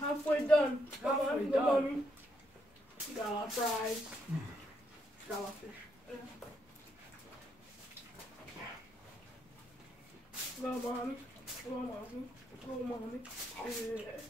halfway done. Come Halfway on, done. go mommy. You got our fries. Got our fish. Go mommy. Go mommy. Go mommy. Yeah.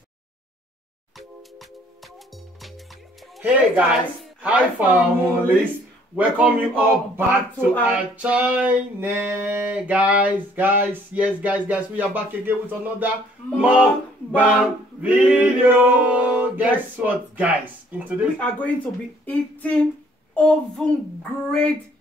Hey guys, hi families. Welcome you all back to our channel, guys. Guys, yes, guys, guys, we are back again with another mukbang video. Guess what, guys? In We today's are going to be eating oven grade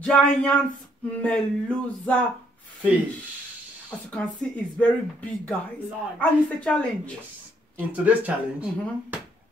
giant melusa fish. As you can see, it's very big, guys. Large. And it's a challenge. Yes. In today's challenge, Mm-hmm.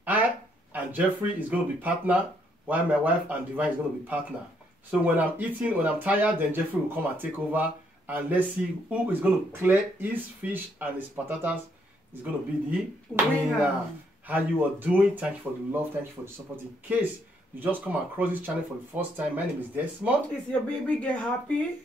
I and Jeffrey is going to be partner, while my wife and Divine is going to be partner. So when I'm eating, when I'm tired, then Jeffrey will come and take over, and let's see who is going to clear his fish and his patatas is going to be the Winner. How you are doing? Thank you for the love. Thank you for the support. In case you just come across this channel for the first time, my name is Desmond, Is your baby get happy?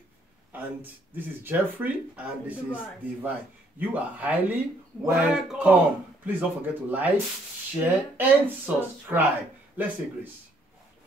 and this is Jeffrey, and this Divine. is Divine. You are highly Welcome. welcome. Please don't forget to like, share, and subscribe. Let's say grace.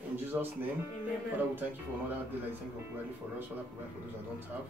In Jesus' name, Father, we thank you for another day. Like, thank you for providing for us. Father, provide for those that don't have.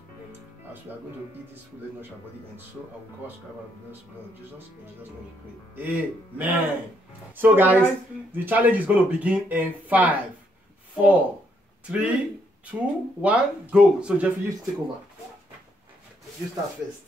As we are going to eat this food, let nourish our body and so I will call subscribe and bless blood of Jesus. In Jesus' name we pray. Amen. So, guys, the challenge is going to begin in five, four, three, two, one, go. So, Jeffrey, you take over. You start first.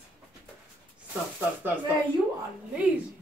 Start, start, start, start. Man, you are lazy.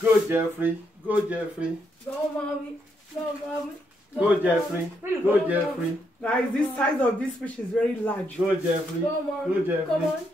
Go, Jeffrey. Go, Jeffrey. Go mommy. Go mommy. Go, mommy. Jeffrey. Really, Go, mommy. Jeffrey. Guys, this size of this fish is very large. Go, Jeffrey. Go mommy. Go, Jeffrey. Come on.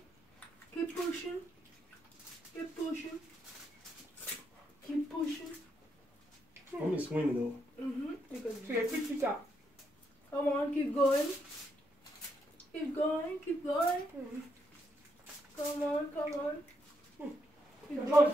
Keep pushing. Keep pushing. Keep pushing. Mommy swing though. Mm-hmm. Because So you quick pick up. Come on, keep going. Keep going, keep going. Come on, come on. Keep going.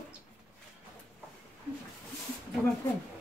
Come on, come. Oh,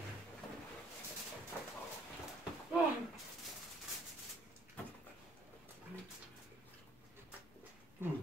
Hmm.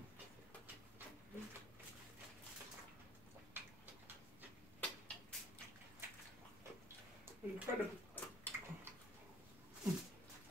Incredible.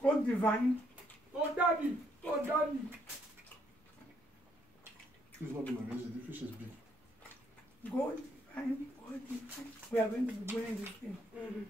Go divine. oh, daddy. Oh, daddy. It's not being amazing. The fish is big. Go divine. Go divine. We are going to be winning this thing. Mm-hmm.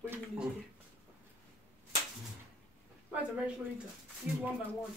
What do you Oh. need to do? Why is a very slow eater? Eat one by one.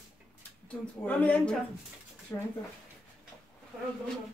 Don't worry. Let me we're enter. going to- to enter. Oh, go on.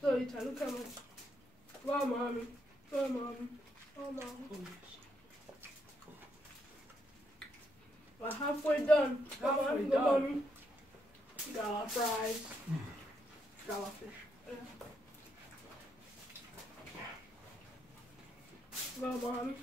Slow eater, look at me. Go on, mommy. Go on, mommy. Go on, mommy. We're halfway done. Come Halfway on, go done. mommy. You got our fries. Got our fish. Go on, mommy.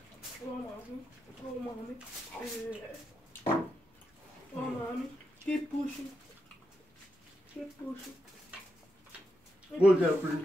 Go on, mommy. Go on, mommy. Yeah. Go mommy. Keep pushing. Keep pushing. Keep Go, pushing. Jeffrey.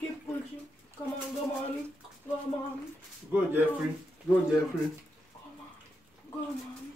Keep pushing. Come on, go, mommy. Go, mommy. Go, Jeffrey. Go, Jeffrey. Come on. Go, mommy.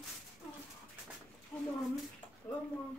Go, mommy. Go, mommy.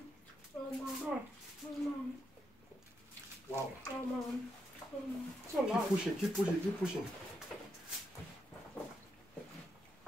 Go, mommy. Go, mommy. Wow. Go, mommy. Go, mommy. So Keep large. pushing. Keep pushing. Keep pushing.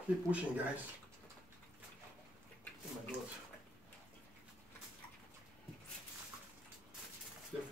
Keep pushing, guys.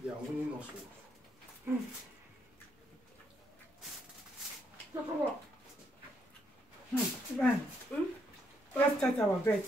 They are winning us. Hmm? Let's start our bet.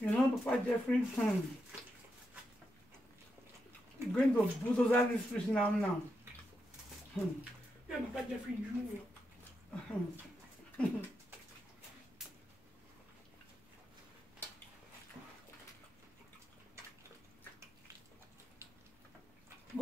You know, Papa Jeffrey, hmm. He's going to bulldoze this fish now, now. Hmm. Yeah, Papa Jeffrey Jr.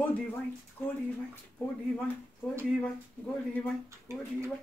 Go divine, go divine, go divine, go divine, go divine, go divine.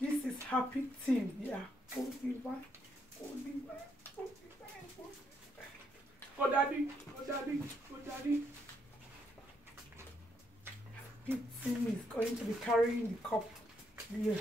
This is happy team, yeah. Go divine, go divine, go divine, go divine. Go, daddy. Go, daddy. Go, daddy. Happy team is going to be carrying the cup. Yeah.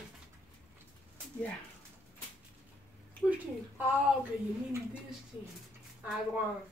Yeah. Which team? Ah, okay, you mean this team. I want.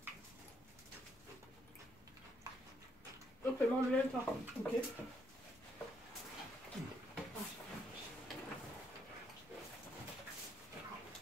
Okay, mommy, let's talk. Okay.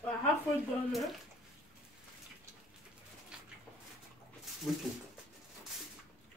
I have food down there. Wicked.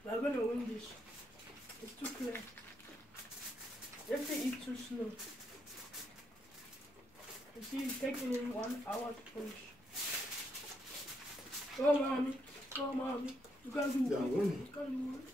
We're gonna win this. It's too clear. If eat too slow. You see, it's taking in one hour to finish. Go, mommy. Go, mommy. You can do it. winning. You can do it.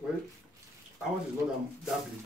Well, ours is not that, that big.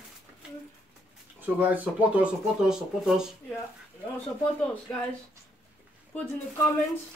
So guys, support us, support us, support us. Yeah. Support us, guys. Put in the comments.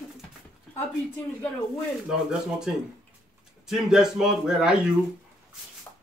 Happy team is gonna win. No, that's not team. Team Desmond, where are you?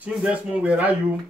Team Desmond, where are you?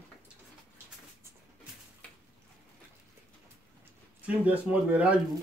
Team Desmond, where are you?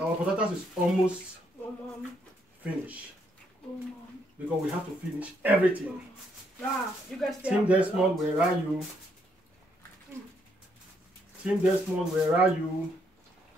Our potatoes is almost mommy. finished because we have to finish everything. Nah, you guys stay Team. Desmond, where are you? Hmm. Team Desmond, where are you?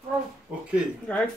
Oh, Okay, right.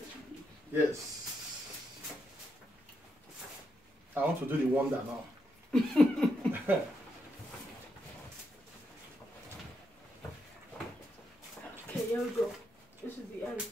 yes. I want to do the wonder now. Okay, here we go. This is the end.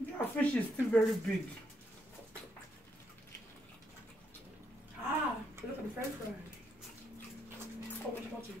Their fish is still very big. Ah, look at the french fries. Oh, which button?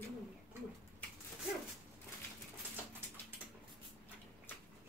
Mm, mm. Yeah.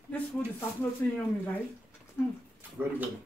This food is absolutely yummy, guys. Very good.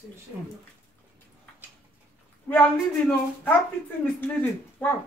See, see. We are leading, oh. Everything is leading. Wow.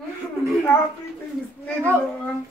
Mm, everything is leading, oh.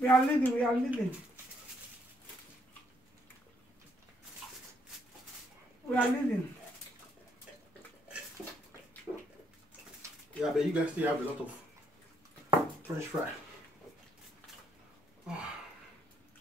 We are leading, we are leading. We are leading. Yeah, but you guys still have a lot of French fry.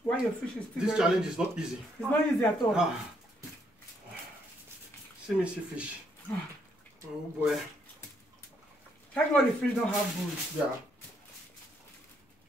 Why your fish is still This very challenge is not easy. It's not easy at all. Ah. See me see fish. Oh boy. Thank God the fish don't have bones. Yeah.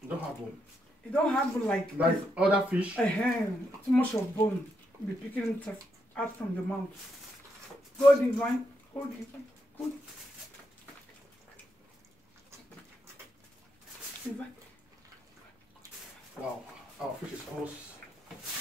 Don't have bone. It don't have bone like Like other fish. a hand. Too much of bone. Be picking it out from the mouth. Go divine. Go divine. Go divine. Wow. Our fish is almost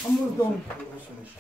Almost done. almost finished.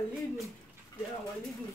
We're leading. Yeah, we're leading.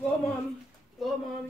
Go, mommy. Go, mommy.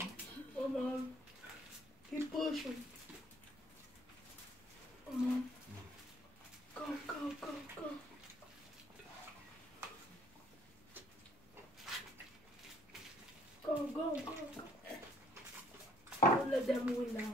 Go, mommy. Keep pushing. Come on. Go, go, go, go. Go, go, go, go. Don't let them win now.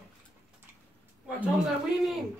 What out, they're winning.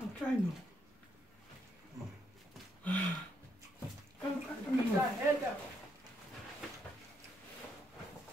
I'm trying to. Come, come, keep that head down.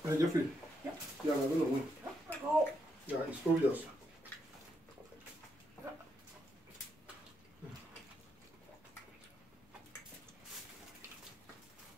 Hey Jeffrey. Yeah. Yeah, we're gonna win. Go. Yeah, it's obvious.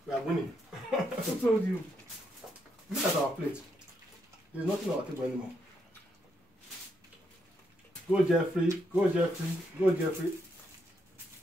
We are winning. Who told you? Look at our plate. There's nothing on our table anymore. Go Jeffrey, go Jeffrey, go Jeffrey.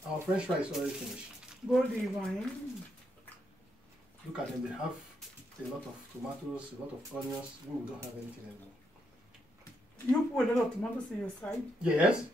Our french fries already finished. Go divine. Look at them, they have a lot of tomatoes, a lot of onions. We don't have anything anymore. You put a lot of tomatoes in your side. Yes.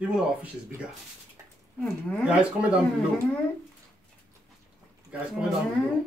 Even our fish is bigger. Mm-hmm. Guys, comment down below. Guys, comment down below.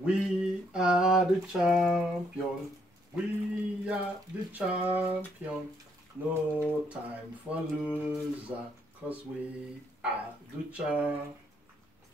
We are the champion. We are the champion. No time for loser, cause we are the champion.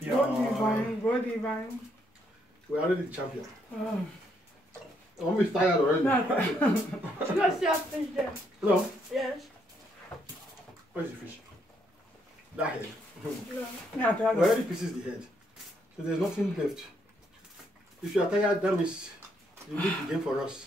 Go divine, go divine. We are already the champion. Oh. I'm almost tired already. No. You guys see a fish there? No, Yes. where's the fish? That head. No. Yeah, that We was- already pieces the head. So there's nothing left. If you are tired, that means you leave the game for us.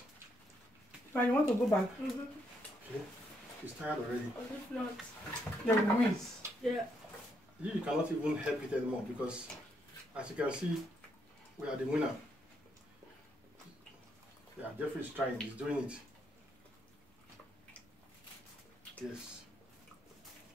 But you want to go back? Mm-hmm. She's tired already. As if not. Yeah, we win. Yeah. You, you cannot even help it anymore because, as you can see, we are the winner. Yeah, Jeffrey is trying. He's doing it. Yes.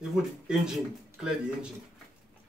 Even the engine, clear the engine.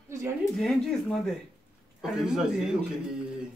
Is the engine? The engine is not there. Okay, this is the okay, the,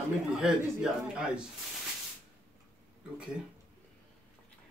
I mean the head, yeah, the eyes. Okay.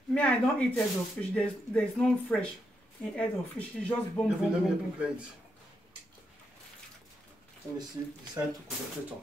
Me, I don't eat head of fish. There's there's no fresh in head of fish. It's just bone, Jeffrey, bone, let me bone, bone. clear it. Let me see, decide to concentrate on.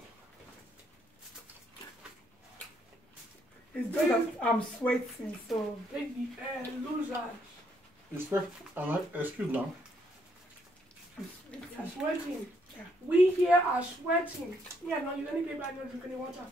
It's just that I'm sweating, so the uh, losers. Respect, am I, excuse now. I'm They are sweating. sweating. We here are sweating. Yeah, I know you any paper, I don't drink any water.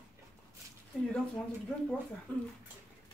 And you don't want to drink water? Mm.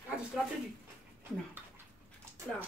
That's a strategy. No. Now,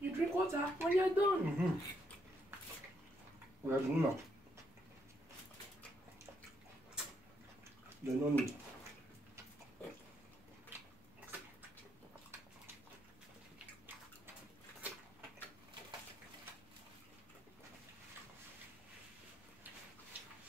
you drink water when you're done. Mm-hmm. We are doing now. They no need.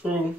So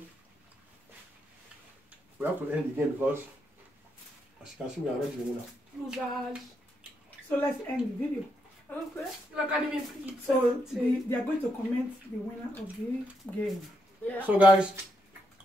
we have to end the game because as you can see we are already the winner. Losers. So let's end the video. Okay. You can't even pick. So the, they are going to comment the winner of the game. yeah. So guys,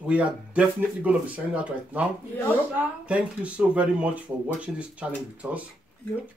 we are definitely going to be sending out right now. yes, sir. Thank you so very much for watching this channel with us. Yep.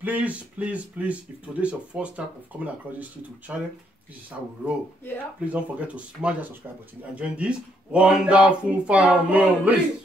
Please, please, please, if today is your first time of coming across this YouTube channel, this is how we roll. Yeah. Please don't forget to smash that subscribe button and join this Wonderful family.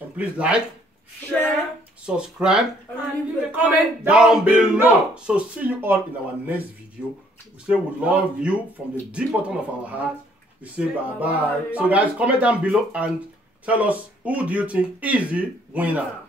And please like, Share. subscribe And leave a comment down below. So see you all in our next video. We say we love you from the deep bottom of our heart. We say bye bye. So guys, comment down below and tell us who do you think is the winner.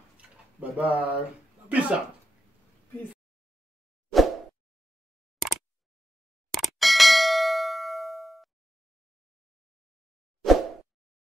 Bye bye. Peace out.